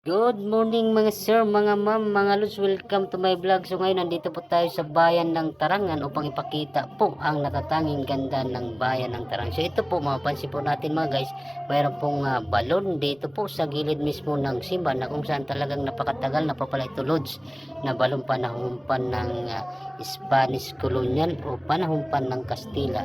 Good morning mga sir, mga ma'am, mga lods. Welcome to my vlog. So ngayon nandito po tayo sa bayan ng Tarangan upang ipakita po ang natatanging ganda ng bayan ng Tarangan. So ito po, mapapansin po natin mga guys, mayroon pong ah, balon dito po sa gilid mismo ng simba na kung saan talagang napakatagal na pa pala ito lods na balon panahon pa ng ah, Spanish colonial o panahon pa ng Kastila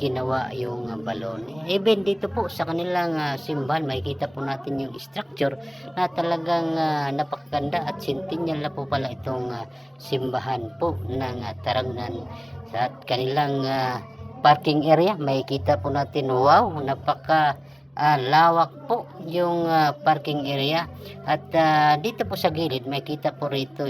ginawa yung ah, balon. Even dito po sa kanilang ah, simbahan makikita po natin yung structure na talagang ah, napakaganda at centennial na po pala itong ah, simbahan po ng uh, Tarangnan. Sa kanilang ah, parking area makikita po natin wow napaka ah, lawak po yung ah, parking area. At ah, dito po sa gilid makikita po rito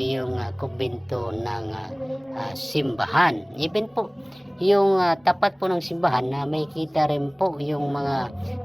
yung uh, kumbento ng ah, ah, simbahan. Even po yung ah, tapat po ng simbahan na makikita rin po yung mga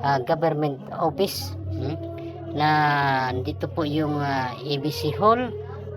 ah, government office hmm? Na dito po yung ah, ABC Hall.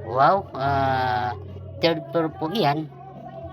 Wow, ah, third floor po yan.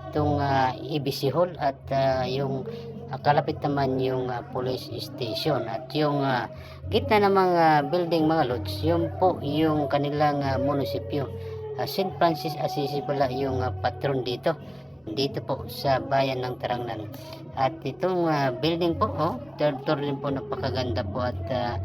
Itong ah, ABC Hall at ah, yung ah, kalapit naman yung ah, police station at yung ah, gitna ng mga building mga lods, yun po yung kanilang ah, munisipyo. Ah, St. Francis Assisi pala yung ah, patron dito dito po sa bayan ng Tarangnan. At itong ah, building po, oh, third floor din po napakaganda po at ah,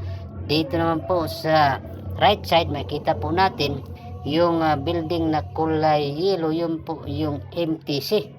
dito naman po sa right side makita po natin yung ah, building na kulay yellow yun po yung MTC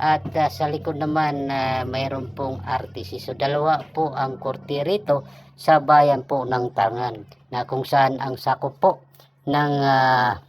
at ah, sa likod naman na mayroon pong RTC so dalawa po ang korte rito sa bayan po ng Tangan na kung saan ang sakop po ng ah,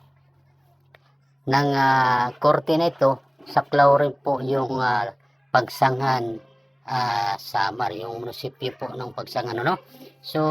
ng ah, korte na ito saklaw rin po yung ah, pagsanghan ah, Samar yung munisipyo po ng pagsangan ano So,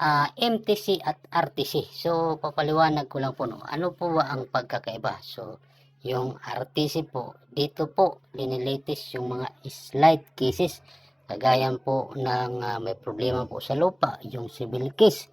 ah, MTC at RTC. So, papaliwanag ko lang po, no, ano po ba ang pagkakaiba? So, yung RTC po, dito po, linilitis yung mga slight cases. Kagayan po ng ah, may problema po sa lupa, yung civil case,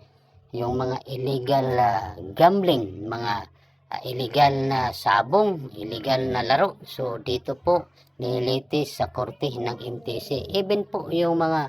yung mga illegal ah, gambling, mga ah, illegal na sabong, illegal na laro. So, dito po, linilitis sa korte ng MTC. Even po yung mga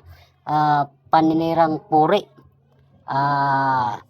ah, paninirang puri, ah,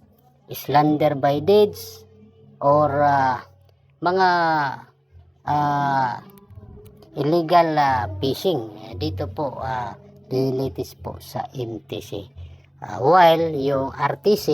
slander by deeds, or ah, mga ah, illegal ah, fishing. Dito po, ah, lilitis po sa MTC. Ah, while yung RTC,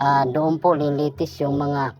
ah, doon po lilitis yung mga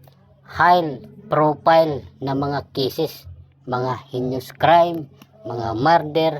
high profile na mga cases, mga heinous crime, mga murder,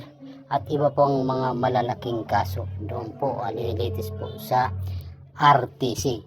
at iba pong mga malalaking kaso. Doon po, uh, nililitis po sa RTC.